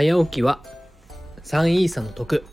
早起きは3イーサの得。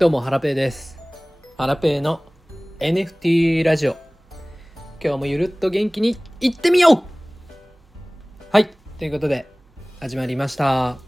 どうもハラペーです。ハラペーの NFT ラジオ。今日もゆるっと元気にいってみよう。はいということで始まりました。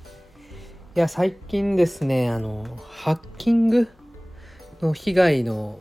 いや最近ですねあのハッキングの被害の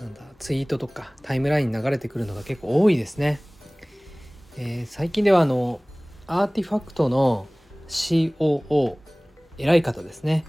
なんだツイートとかタイムラインに流れてくるのが結構多いですね、えー、最近ではあのアーティファクトの COO 偉い方ですね。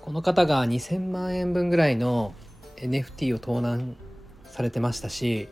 この方が2000万円分ぐらいの NFT を盗難されてましたし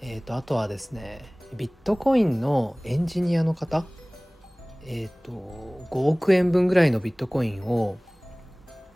えーと、あとはですねビットコインのエンジニアの方えっ、ー、と5億円分ぐらいのビットコインを、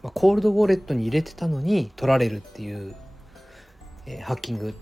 ま、コールドウォレットに入れてたのに取られるっていうえー、ハッキング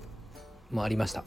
もありました。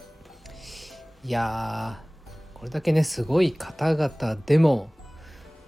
いやこれだけねすごい方々でも、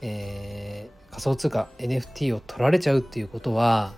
えー、仮想通貨 NFT を取られちゃうっていうことは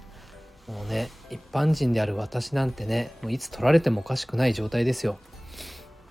もうね一般人である私なんてねもういつ取られてもおかしくない状態ですよ。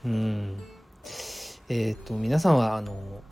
うん。えっ、と皆さんはあの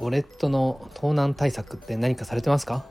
ウォレットの盗難対策って何かされてますか？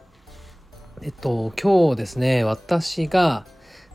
えっと今日ですね私が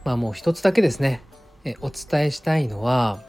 まあもう一つだけですねえお伝えしたいのは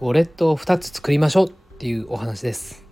ウォレットを2つ作りましょうっていうお話です。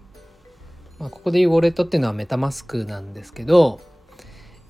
まあ、ここでいうウォレットっていうのはメタマスクなんですけど、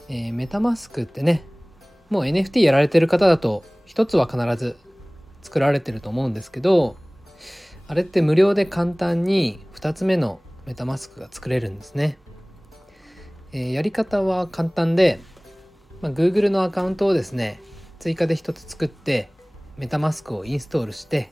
えー、メタマスクってねもう NFT やられてる方だと1つは必ず作られてると思うんですけどあれって無料で簡単に2つ目のメタマスクが作れるんですね。えー、やり方は簡単で、まあ、Google のアカウントをですね追加で1つ作ってメタマスクをインストールして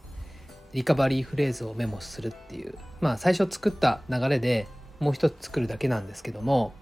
リカバリーフレーズをメモするっていうまあ最初作った流れでもう一つ作るだけなんですけども、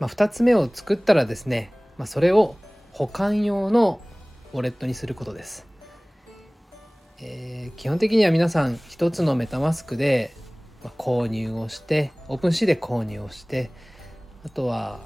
まあ、2つ目を作ったらですね、まあ、それを保管用のウォレットにすることです。えー、基本的には皆さん1つのメタマスクで購入をしてオープンシーで購入をしてあとは、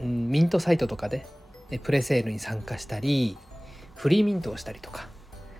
うん、ミントサイトとかでプレセールに参加したりフリーミントをしたりとか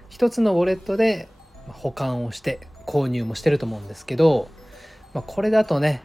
一つのウォレットで保管をして購入もしてると思うんですけど、まあ、これだとね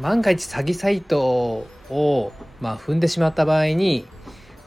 万が一詐欺サイトを、まあ、踏んでしまった場合に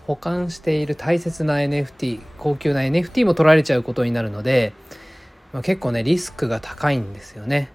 保管している大切な NFT 高級な NFT も取られちゃうことになるので、まあ、結構ねリスクが高いんですよね。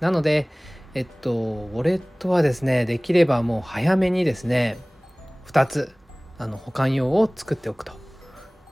なのでえっとウォレットはですねできればもう早めにですね2つあの保管用を作っておくと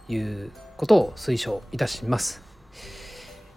いうことを推奨いたします。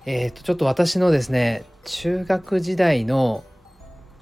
えっ、とちょっと私のですね中学時代の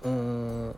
うん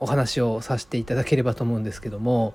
お話をさせていただければと思うんですけども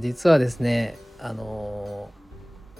実はですねあの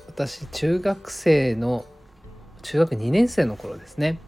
私中学生の中学2年生の頃ですね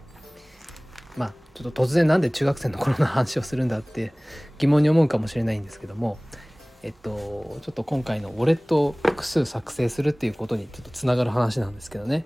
まあちょっと突然なんで中学生の頃の話をするんだって疑問に思うかもしれないんですけどもえっと、ちょっと今回のウォレットを複数作成するっていうことにちょっとつながる話なんですけどね。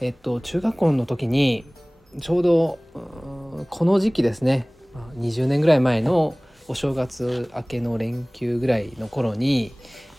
えっと、中学校の時にちょうどこの時期ですね。20年ぐらい前のお正月明けの連休ぐらいの頃に、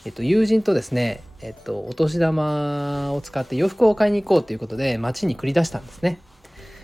えっと、友人とですね、えっと、お年玉を使って洋服を買いに行こうということで街に繰り出したんですね。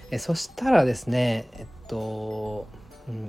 えそしたらですねえっと、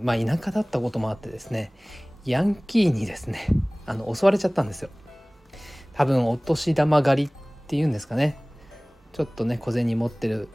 まあ田舎だったこともあってですねヤンキーにですねあの襲われちゃったんですよ。多分お年玉狩りっていうんですかね。ちょっとね小銭持ってる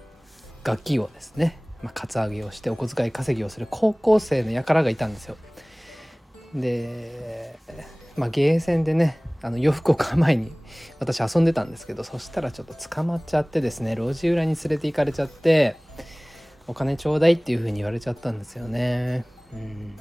ガキをですね、まあ、カツアゲをしてお小遣い稼ぎをする高校生の輩がいたんですよ。でまあゲーセンでねあの洋服を買う前に私遊んでたんですけどそしたらちょっと捕まっちゃってですね路地裏に連れて行かれちゃってお金ちょうだいっていう風に言われちゃったんですよね。うん。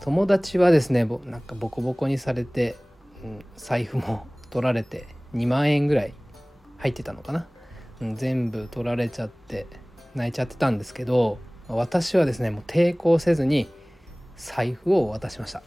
友達はですねなんかボコボコにされて、うん、財布も取られて2万円ぐらい入ってたのかな、全部取られちゃって泣いちゃってたんですけど私はですねもう抵抗せずに財布を渡しました。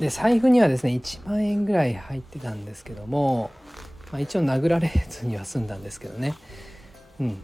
で財布にはですね1万円ぐらい入ってたんですけども、まあ、一応殴られずには済んだんですけどね。うん。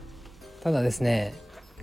ただですね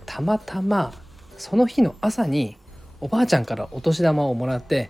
たまたまその日の朝におばあちゃんからお年玉をもらって、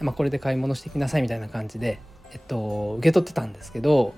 まあ、これで買い物してきなさいみたいな感じで、えっと、受け取ってたんですけど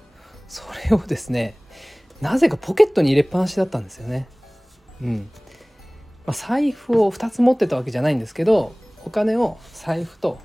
それをですねなぜかポケットに入れっぱなしだったんですよね。うん、まあ、財布を2つ持ってたわけじゃないんですけどお金を財布と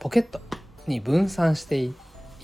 ポケットに分散してい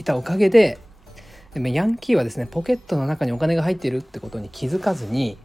たおかげでヤンキーはですねポケットの中にお金が入っているってことに気づかずに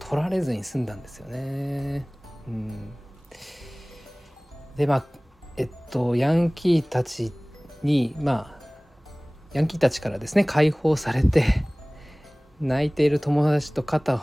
取られずに済んだんですよね。うん、でまあえっとヤンキーたちにまあヤンキーたちからですね解放されて泣いている友達と肩を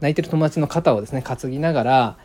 泣いてる友達の肩をですね担ぎながら、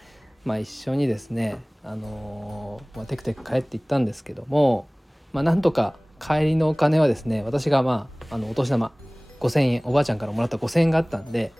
まあ、一緒にですね、あの、まあ、テクテク帰っていったんですけども、まあ、なんとか帰りのお金はですね私がまああのお年玉5,000円おばあちゃんからもらった5,000円があったんで、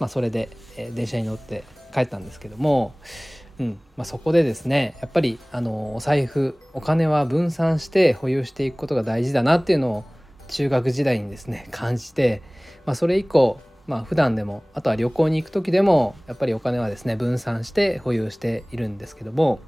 まあ、それで、え、電車に乗って帰ったんですけども、うんまあ、そこでですねやっぱりあのお財布お金は分散して保有していくことが大事だなっていうのを中学時代にですね感じて、まあ、それ以降まあ普段でもあとは旅行に行く時でもやっぱりお金はですね分散して保有しているんですけども、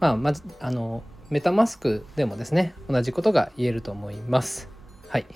まあ、まずあのメタマスクでもですね同じことが言えると思います。はい、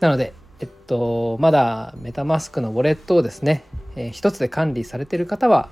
なので、えっと、まだメタマスクのウォレットをですね、えー、一つで管理されている方は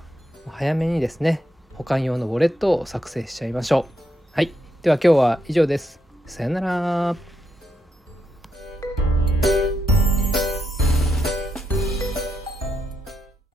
早めにですね保管用のウォレットを作成しちゃいましょう。はい、では今日は以上です。さよなら。